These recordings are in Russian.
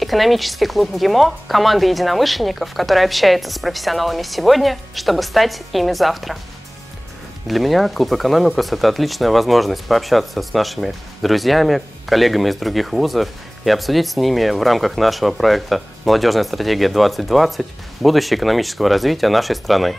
экономический клуб МГИМО – команда единомышленников, которая общается с профессионалами сегодня, чтобы стать ими завтра. Для меня клуб «Экономикус» – это отличная возможность пообщаться с нашими друзьями, коллегами из других вузов и обсудить с ними в рамках нашего проекта «Молодежная стратегия 2020» будущее экономического развития нашей страны.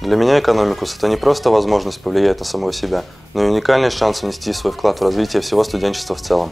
Для меня экономикус – это не просто возможность повлиять на самого себя, но и уникальный шанс внести свой вклад в развитие всего студенчества в целом.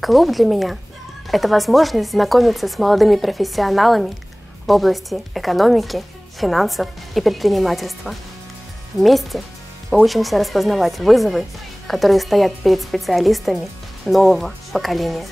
Клуб для меня – это возможность знакомиться с молодыми профессионалами в области экономики, финансов и предпринимательства – Вместе мы учимся распознавать вызовы, которые стоят перед специалистами нового поколения.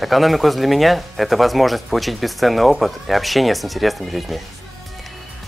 Экономикус для меня – это возможность получить бесценный опыт и общение с интересными людьми.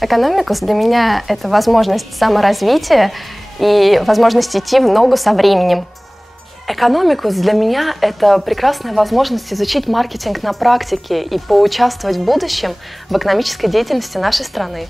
Экономикус для меня – это возможность саморазвития и возможность идти в ногу со временем. Экономикус для меня – это прекрасная возможность изучить маркетинг на практике и поучаствовать в будущем в экономической деятельности нашей страны.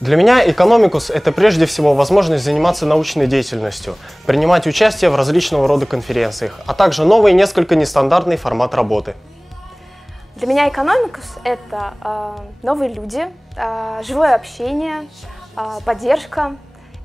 Для меня экономикус – это прежде всего возможность заниматься научной деятельностью, принимать участие в различного рода конференциях, а также новый несколько нестандартный формат работы. Для меня экономикус – это э, новые люди, э, живое общение, э, поддержка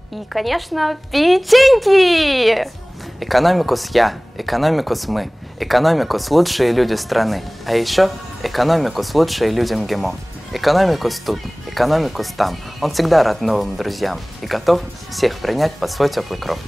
и, конечно, печеньки! Экономикус я, экономикус мы, экономикус – лучшие люди страны, а еще экономикус – лучшие люди МГИМО. Экономикус тут, экономикус там. Он всегда рад новым друзьям и готов всех принять под свой теплый кров.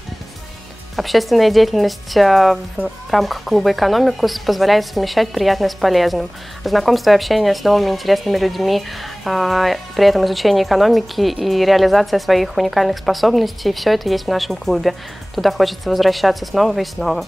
Общественная деятельность э, в рамках клуба «Экономикус» позволяет совмещать приятное с полезным. Знакомство и общение с новыми интересными людьми, э, при этом изучение экономики и реализация своих уникальных способностей – все это есть в нашем клубе. Туда хочется возвращаться снова и снова.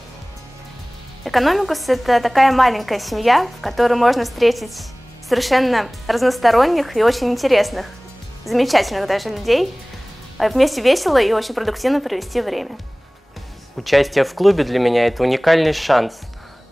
Экономикус – это такая маленькая семья, в которой можно встретить совершенно разносторонних и очень интересных, замечательных даже людей. Э, вместе весело и очень продуктивно провести время. Участие в клубе для меня – это уникальный шанс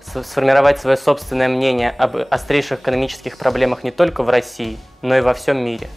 сформировать свое собственное мнение об острейших экономических проблемах не только в России, но и во всем мире.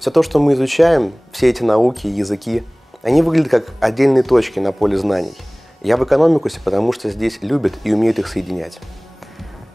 Все то, что мы изучаем, все эти науки, языки, они выглядят как отдельные точки на поле знаний. Я в экономикусе, потому что здесь любят и умеют их соединять.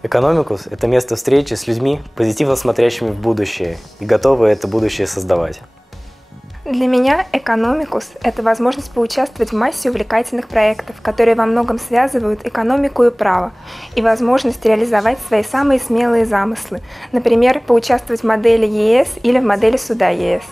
Экономикус – это место встречи с людьми, позитивно смотрящими в будущее и готовы это будущее создавать. Для меня экономикус – это возможность поучаствовать в массе увлекательных проектов, которые во многом связывают экономику и право, и возможность реализовать свои самые смелые замыслы, например, поучаствовать в модели ЕС или в модели суда ЕС.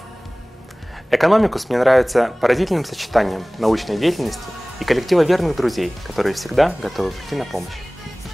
Экономикус мне нравится поразительным сочетанием научной деятельности и коллектива верных друзей, которые всегда готовы прийти на помощь.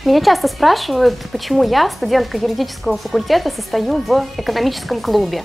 Меня часто спрашивают, почему я, студентка юридического факультета, состою в экономическом клубе.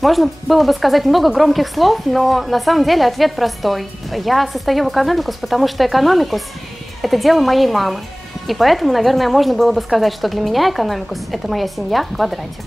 Можно было бы сказать много громких слов, но на самом деле ответ простой. Я состою в экономикус, потому что экономикус – это дело моей мамы. И поэтому, наверное, можно было бы сказать, что для меня экономикус – это моя семья в квадрате.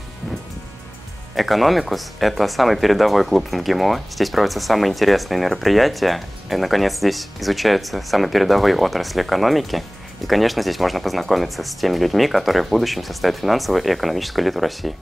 Экономикус – это самый передовой клуб МГИМО. Здесь проводятся самые интересные мероприятия. И, наконец, здесь изучаются самые передовые отрасли экономики – и, конечно, здесь можно познакомиться с теми людьми, которые в будущем составят финансовую и экономическую элиту России.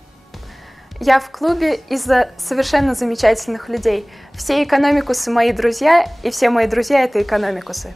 Я в клубе из-за совершенно замечательных людей. Все экономикусы мои друзья, и все мои друзья – это экономикусы.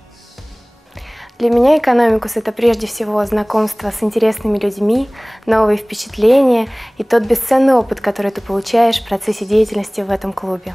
Для меня экономикус – это прежде всего знакомство с интересными людьми, новые впечатления и тот бесценный опыт, который ты получаешь в процессе деятельности в этом клубе.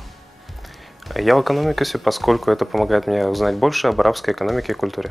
Я в экономикусе, поскольку это помогает мне узнать больше об арабской экономике и культуре.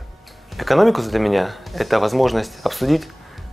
Экономикус для меня – это возможность обсудить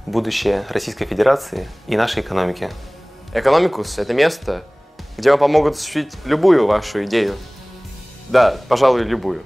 будущее Российской Федерации и нашей экономики. Экономикус – это место, где вам помогут осуществить любую вашу идею. Да, пожалуй, любую.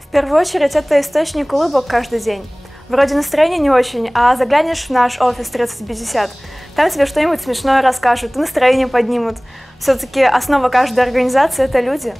В первую очередь, это источник улыбок каждый день. Вроде настроение не очень, а заглянешь в наш офис 3050, там тебе что-нибудь смешное расскажут и настроение поднимут. Все-таки основа каждой организации – это люди.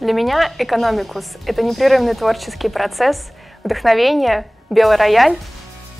Для меня экономикус – это непрерывный творческий процесс, вдохновение, белый рояль,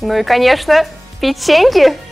ну и, конечно, печеньки.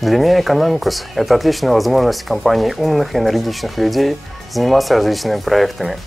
Для меня экономикус – это отличная возможность компании умных и энергичных людей заниматься различными проектами,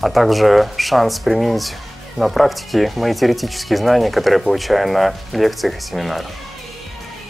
а также шанс применить на практике мои теоретические знания, которые я получаю на лекциях и семинарах.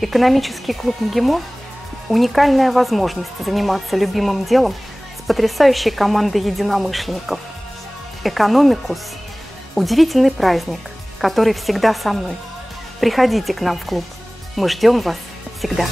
Экономический клуб МГИМО – уникальная возможность заниматься любимым делом с потрясающей командой единомышленников. Экономикус – удивительный праздник, который всегда со мной. Приходите к нам в клуб. Мы ждем вас всегда.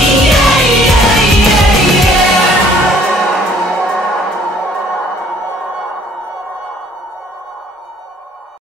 Yeah.